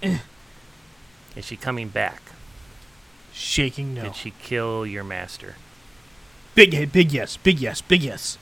Is she coming back? Shaking no. Did she kill your master? Big big yes, big yes, big yes.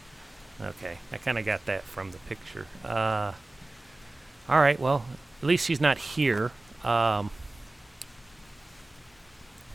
Okay, I kind of got that from the picture. Uh, all right, well, at least she's not here. Um,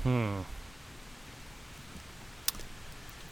hmm.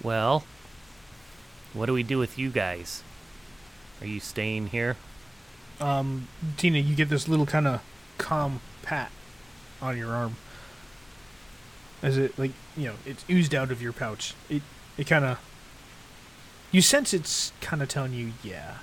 Well, what do we do with you guys? Are you staying here? Um, Tina, you get this little kind of calm pat on your arm as it like you know it's oozed out of your pouch. It it kind of you sense it's kind of telling you, yeah,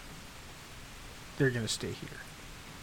they're gonna stay here.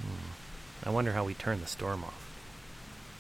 Hmm. I wonder how we turn the storm off.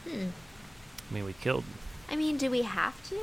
Hmm. I mean, we killed. I mean, do we have to?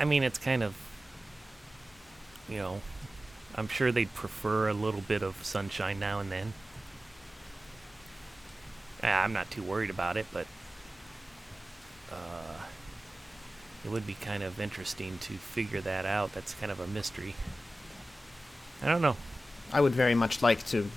I mean, it's kind of. You know, I'm sure they'd prefer a little bit of sunshine now and then. I'm not too worried about it, but uh, it would be kind of interesting to figure that out. That's kind of a mystery. I don't know. I would very much like to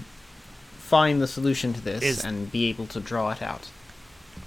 find the solution to this Is- and be able to draw it out.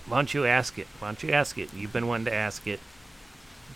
Why don't you ask it? Why don't you ask it? You've been wanting to ask it.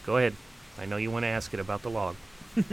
Go ahead. I know you want to ask it about the log.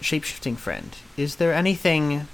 Shapeshifting friend, is there anything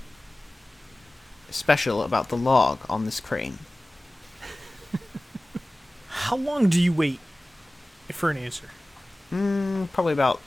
special about the log on this crane? How long do you wait for an answer? Mm, probably about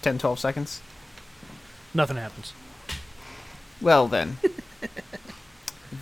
10, 12 seconds. Nothing happens. Well then.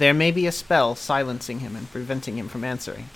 there may be a spell silencing him and preventing him from answering.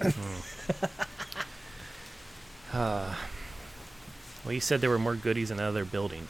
Uh, well, you said there were more goodies in another building.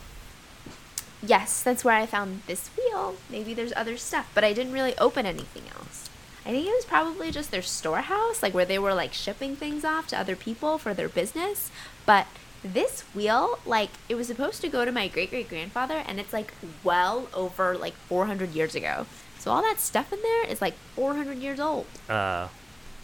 Yes, that's where I found this wheel. Maybe there's other stuff, but I didn't really open anything else. I think it was probably just their storehouse, like where they were like shipping things off to other people for their business. But this wheel, like, it was supposed to go to my great great grandfather, and it's like well over like 400 years ago. So all that stuff in there is like 400 years old. Uh,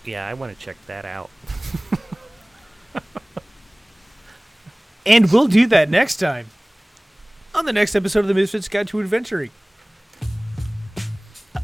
yeah, I want to check that out. And we'll do that next time on the next episode of the Misfits Guide to Adventuring.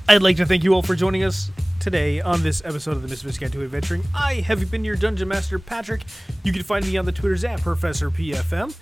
I'd like to thank you all for joining us today on this episode of the Misfits Guide to Adventuring. I have been your Dungeon Master, Patrick. You can find me on the Twitters at Professor PFM,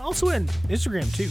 also on Instagram too.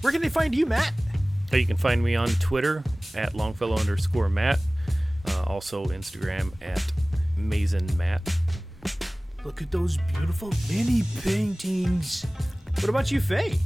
Where can they find you, Matt? You can find me on Twitter at Longfellow underscore Matt. Uh, also Instagram at Mason Matt. Look at those beautiful mini paintings. What about you, Faye?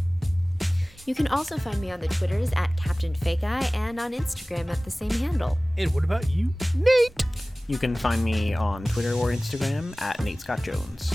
You can also find me on the Twitters at Captain Fake Eye and on Instagram at the same handle. And what about you, Nate? You can find me on Twitter or Instagram at Nate Scott Jones.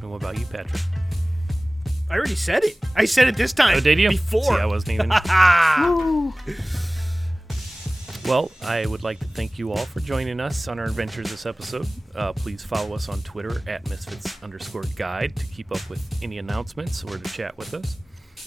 And what about you, Patrick? I already said it. I said it this time. Oh, did you? Before. See, I wasn't even. well, I would like to thank you all for joining us on our adventures this episode. Uh, please follow us on Twitter at misfits underscore guide to keep up with any announcements or to chat with us.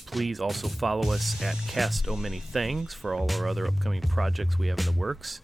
Please also follow us at Cast of Many Things for all our other upcoming projects we have in the works.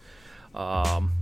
Um,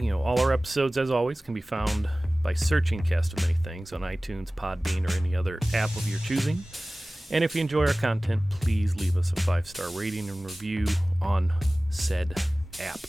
you know, all our episodes, as always, can be found by searching Cast of Many Things on iTunes, Podbean, or any other app of your choosing. And if you enjoy our content, please leave us a five star rating and review on said app.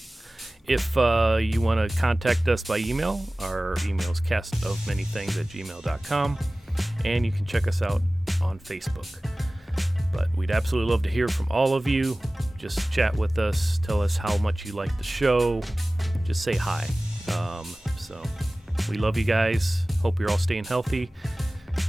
If uh, you want to contact us by email, our email is castofmanythings at gmail.com, and you can check us out on Facebook. But we'd absolutely love to hear from all of you. Just chat with us, tell us how much you like the show, just say hi. Um, so we love you guys. Hope you're all staying healthy.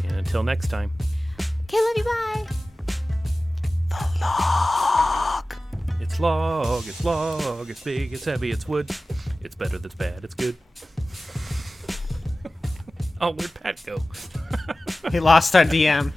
And until next time. Okay, love you, bye. The log. It's log, it's log, it's big, it's heavy, it's wood. It's better, that's bad, it's good. oh, where'd Pat go? He lost our DM.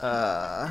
Uh,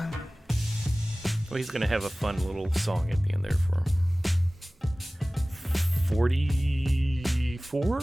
Well, he's gonna have a fun little song at the end there for him. 44?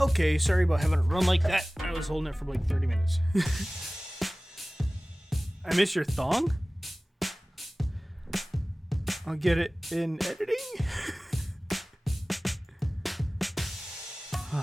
Okay, sorry about having it run like that. I was holding it for like 30 minutes. I miss your thong? I'll get it in editing.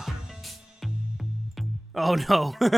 oh no.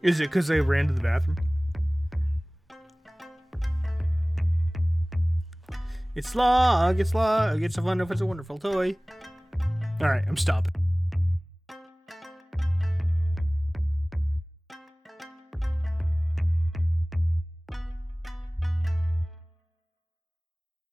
Is it because I ran to the bathroom? It's slog, it's slog, it's a wonderful, it's a wonderful toy. Alright, I'm stopping.